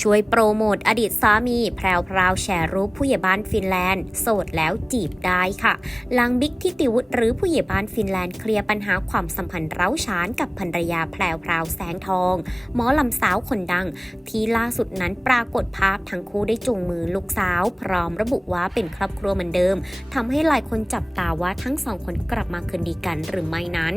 ช่วยโปรโมทอดีตสามี แพรวพราวแชร์รูปผู้ใหญ่บ้านฟินแลนด์ โสดแล้วจีบได้ค่ะ หลังบิ๊กทิติวุฒิหรือผู้ใหญ่บ้านฟินแลนด์เคลียร์ปัญหาความสัมพันธ์เร้าชานกับภรรยาแพรวพราวแสงทอง หมอลำสาวคนดัง ที่ล่าสุดนั้นปรากฏภาพทั้งคู่ได้จูงมือลูกสาว พร้อมระบุว่าเป็นครอบครัวเหมือนเดิมทำให้หลายคนจับตาว่าทั้งสองคนกลับมาคืนดีกันหรือไม่นั้น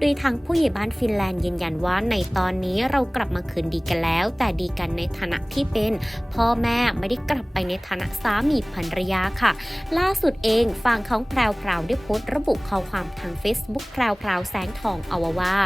โดยทางผู้ใหญ่บ้านฟินแลนด์ยืนยันว่าในตอนนี้เรากลับมาคืนดีกันแล้ว แต่ดีกันในฐานะที่เป็นพ่อแม่ไม่ได้กลับไปในฐานะสามีภรรยาค่ะ ล่าสุดเองฝั่งของแพรวพราวได้โพสต์ระบุข้อความทาง Facebook แพรวพราวแสงทองเอาไว้ว่า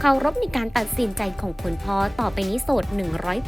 เคารพในการตัดสินใจของคุณพ่อต่อไปนี้โสด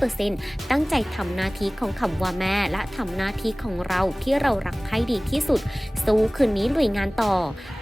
100%ตั้งใจทำหน้าที่ของคำว่าแม่และทำหน้าที่ของเราที่เรารักให้ดีที่สุด สู้คืนนี้ลุยงานต่อ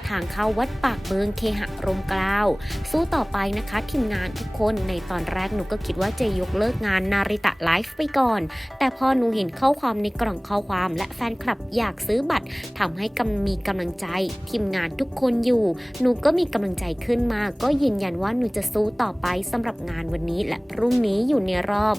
ทางเข้าวัดปากเบิงเคหะรมกล้าว สู้ต่อไปนะคะทีมงานทุกคนในตอนแรกหนูก็คิดว่าจะยกเลิกงานนาริตะไลฟ์ไปก่อน แต่พอหนูเห็นข้อความในกล่องข้อความและแฟนคลับอยากซื้อบัตรทำให้กำมีกำลังใจ ทีมงานทุกคนอยู่ หนูก็มีกำลังใจขึ้นมา ก็ยืนยันว่าหนูจะสู้ต่อไปสำหรับงานวันนี้และพรุ่งนี้อยู่ในรอบ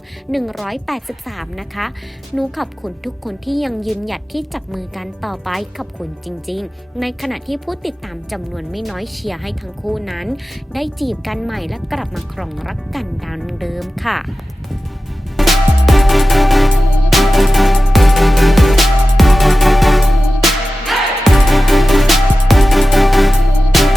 183 นะคะ หนูขอบคุณทุกคนที่ยังยืนหยัดที่จับมือกันต่อไปขอบคุณจริง ๆ ในขณะที่ผู้ติดตามจำนวนไม่น้อยเชียร์ให้ทั้งคู่นั้น ได้จีบกันใหม่และกลับมาครองรักกันดังเดิมค่ะ